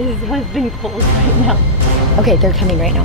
His husband cold right now. Okay, they're coming right now.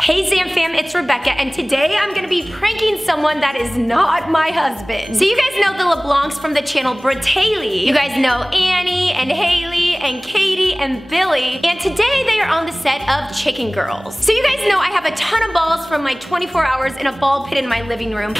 Hey Zam fam, it's Rebecca and today I'm gonna be pranking someone that is not my husband. So you guys know the LeBlancs from the channel Bratayley. You guys know Annie and Hayley and Katie and Billy. And today they are on the set of Chicken Girls. So you guys know I have a ton of balls from my 24 hours in a ball pit in my living room.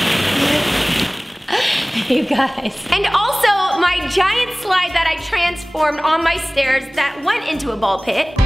you guys. And also my giant slide that I transformed on my stairs that went into a ball pit.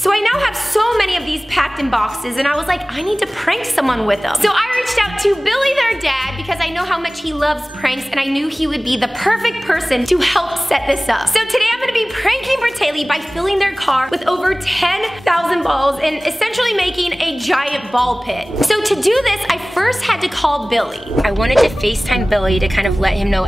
So I now have so many of these packed in boxes and I was like, I need to prank someone with them. So I reached out to Billy, their dad, because I know how much he loves pranks and I knew he would be the perfect person to help set this up. So today I'm gonna be pranking Bratayley by filling their car with over 10,000 balls and essentially making a giant ball pit. So to do this, I first had to call Billy. I wanted to FaceTime Billy to kind of let him know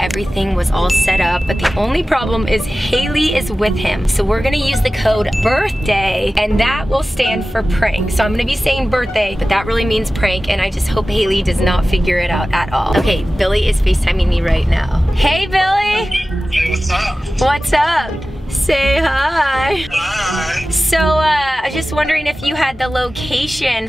everything was all set up, but the only problem is Hayley is with him. So we're gonna use the code BIRTHDAY and that will stand for prank. So I'm gonna be saying birthday, but that really means prank, and I just hope Hayley does not figure it out at all. Okay, Billy is FaceTiming me right now. Hey, Billy! Hey, what's up? What's up? Say hi. Hi. So, uh, I was just wondering if you had the location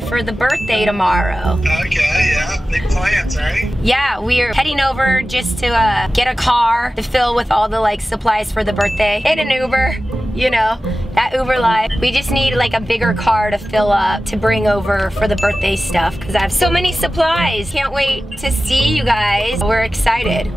for the birthday tomorrow. Okay, yeah. Big plans, right? Yeah, we're heading over just to uh, get a car to fill with all the like supplies for the birthday and an Uber, you know, that Uber life. We just need like a bigger car to fill up to bring over for the birthday stuff because I have so many supplies. Can't wait to see you guys. We're excited.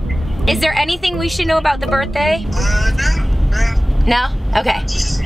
Is there anything we should know about the birthday? Uh, no, no. No? Okay,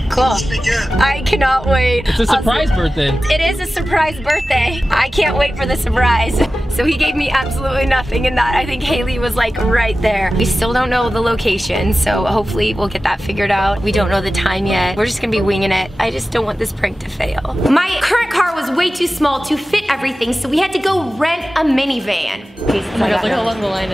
cool. Should be good. I cannot wait. It's a surprise birthday. It is a surprise birthday. I can't wait for the surprise. So he gave me absolutely nothing in that. I think Hayley was like right there. We still don't know the location, so hopefully we'll get that figured out. We don't know the time yet. We're just gonna be winging it. I just don't want this prank to fail. My current car was way too small to fit everything, so we had to go rent a minivan. Okay, Oh my god, look how long the line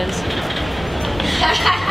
is.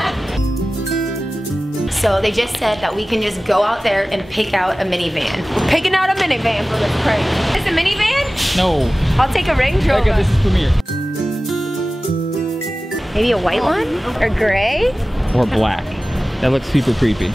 So they just said that we can just go out there and pick out a minivan. We're picking out a minivan for this prank. Is a minivan? No. I'll take a Range Rover. Becca, this is Premier. Maybe a white one? Or gray? Or black. That looks super creepy.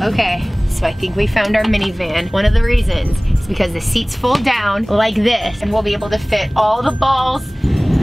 Okay, so I think we found our minivan. One of the reasons is because the seats fold down like this and we'll be able to fit all the balls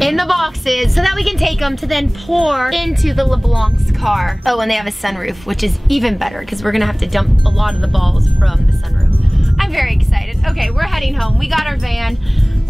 in the boxes so that we can take them to then pour into the LeBlanc's car. Oh, and they have a sunroof, which is even better because we're gonna have to dump a lot of the balls from the sunroof. I'm very excited. Okay, we're heading home. We got our van.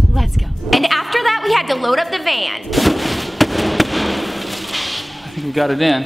Let's go. And after that, we had to load up the van. I think we got it in.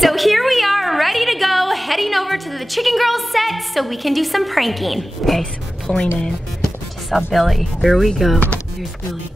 So here we are, ready to go, heading over to the Chicken Girls set so we can do some pranking. Okay, so we're pulling in. Just saw Billy. Here we go. There's Billy.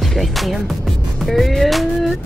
Do you guys see him? There he is.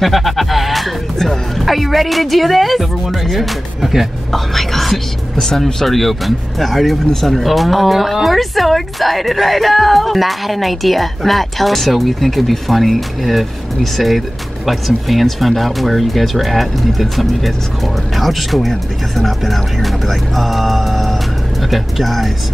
Uh, Are you ready to do this? Silver one right here? Okay. Oh my gosh. The sunroof's already open. yeah, I already opened the sunroof. Oh my Oh, god. we're so excited right now. Matt had an idea. Matt, tell us. So we think it'd be funny if we say that like some fans found out where you guys were at and they did something to you guys' car. I'll just go in because then I've been out here and I'll be like, uh, Okay. guys,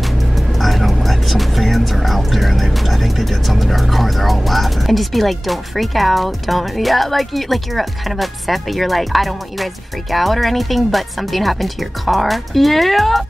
I don't, I, some fans are out there and they, I think they did something to our car. They're all laughing. And just be like, don't freak out. Don't, yeah, like you, like you're kind of upset, but you're like, I don't want you guys to freak out or anything, but something happened to your car. Yeah.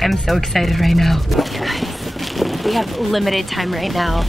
I'm so excited right now. Guys, we have limited time right now.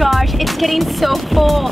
Gosh, it's getting so full.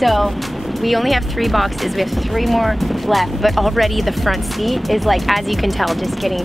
So, we only have three boxes. We have three more left, but already the front seat is like, as you can tell, just getting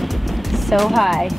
so high.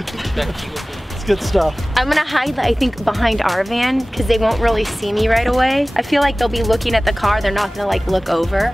It's good stuff. I'm gonna hide, I think, behind our van because they won't really see me right away. I feel like they'll be looking at the car. They're not gonna like look over.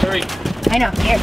Hurry. I know, here.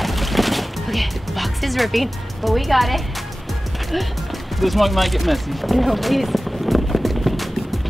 Okay, box is ripping, but we got it. This one might get messy. No, please.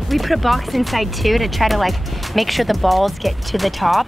We put a box inside too to try to like make sure the balls get to the top.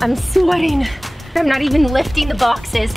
I'm sweating. I'm not even lifting the boxes.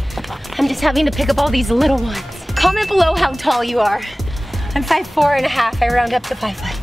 I'm just having to pick up all these little ones. Comment below how tall you are. I'm five four and a half. I round up to five five.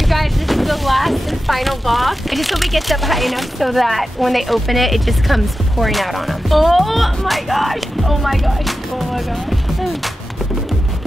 You guys, this is the last final box. I just hope it gets up high enough so that when they open it, it just comes pouring out on them. Oh my gosh. Oh my gosh. Oh my gosh.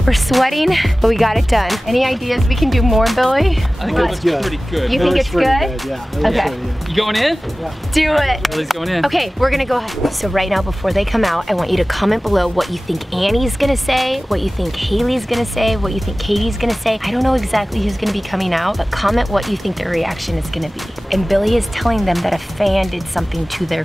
We're sweating, but we got it done. Any ideas we can do more, Billy? I think it looks good. pretty good. You It think it's pretty good? Yeah. Okay. pretty good. You going in? Yeah. Do it. Lily's going in. Okay, we're gonna go ahead. So right now, before they come out, I want you to comment below what you think Annie's gonna say, what you think Hayley's gonna say, what you think Katie's gonna say. I don't know exactly who's gonna be coming out, but comment what you think their reaction is gonna be. And Billy is telling them that a fan did something to their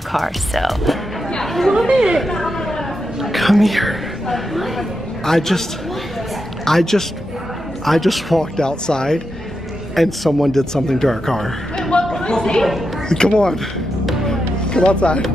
car, so. Come here. I just, I just, I just walked outside and someone did something to our car. Come on. Come outside.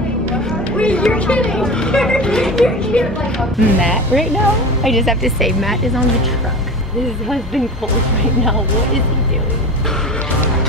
Wait, you're kidding. you're kidding. Matt right now, I just have to say, Matt is on the truck. His husband Cole's right now. What is he doing?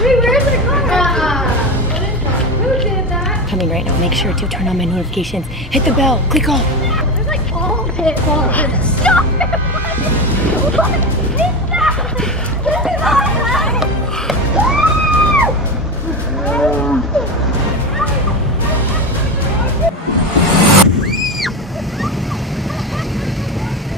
Wait, where is the car? Uh, what is that? Who did that? Coming right now. Make sure to turn on my notifications. Hit the bell. Click all. There's like all pit balls. Stop it! 不错。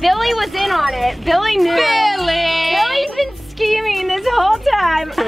Billy was in on it. Billy knew. Billy. Billy's been scheming this whole time. Katie.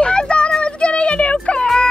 I thought I was getting a new car.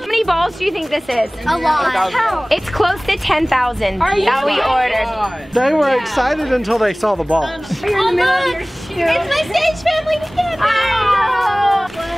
How many balls do you think this is? A lot. It's close to 10,000 that we ordered. They were excited until they saw the balls. You're in the middle of your oh, shoe. It's my stage family weekend! I oh.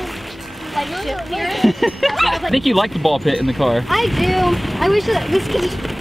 Like shift here. I think you like the ball pit in the car. I do. I wish that this could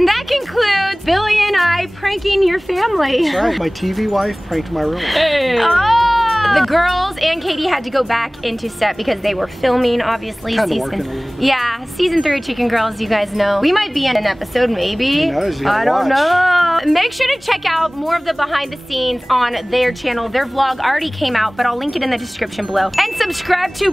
and that concludes Billy and I pranking your family. Right. My TV wife pranked my roommate. Hey! Oh! The girls and Katie had to go back into set because they were filming, obviously. Kinda season, yeah, season three Chicken Girls. You guys know we might be in an episode, maybe. Knows? I don't watch. know. Make sure to check out more of the behind the scenes on their channel. Their vlog already came out, but I'll link it in the description below. And subscribe to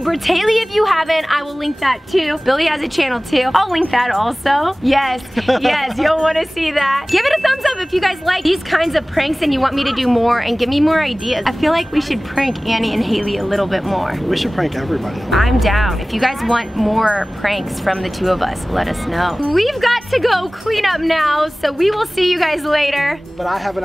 Bratayley if you haven't. I will link that too. Billy has a channel too. I'll link that also. Yes, yes, you'll want to see that. Give it a thumbs up if you guys like these kinds of pranks and you want me to do more and give me more ideas. I feel like we should prank Annie and Hayley a little bit more. We should prank everybody. I'm down. If you guys want more pranks from the two of us, let us know. We've got to go clean up now, so we will see you guys later. But I have an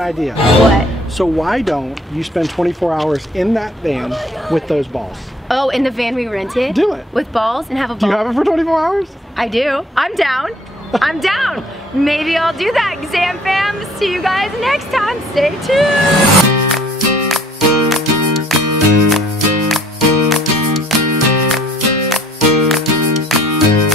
idea. What? So why don't you spend 24 hours in that van with those balls? Oh, in the van we rented? Do it. With balls and have a Do ball? you have it for 24 hours? I do. I'm down. I'm down. Maybe I'll do that, Zam fam. See you guys next time. Stay tuned.